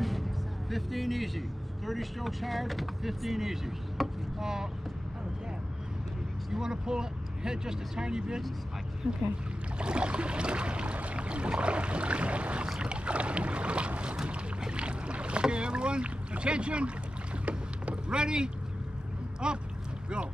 hard, 15 easy. 30 strokes hard, 15 easy. Uh, you want to pull ahead just a tiny bit? Okay. Okay, everyone, attention. Ready, up, go.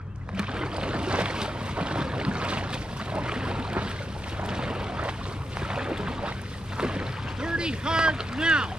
Thirty hard now.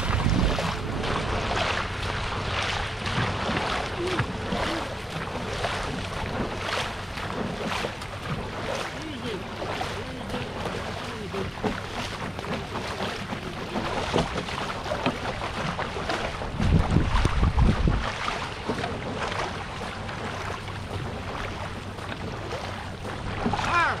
Hard.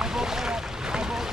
I vote that up. I vote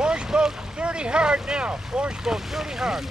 Orange boat, 30 hard now. Orange boat, 30 hard.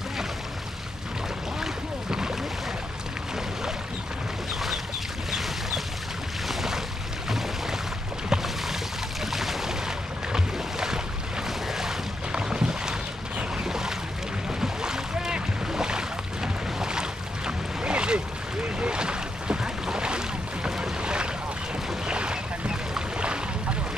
Easy, easy.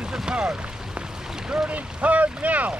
More series hard. 30 hard now.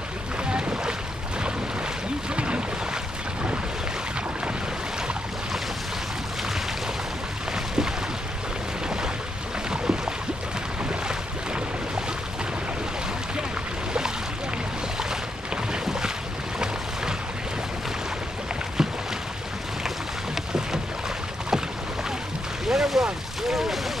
Let it run. Let it run.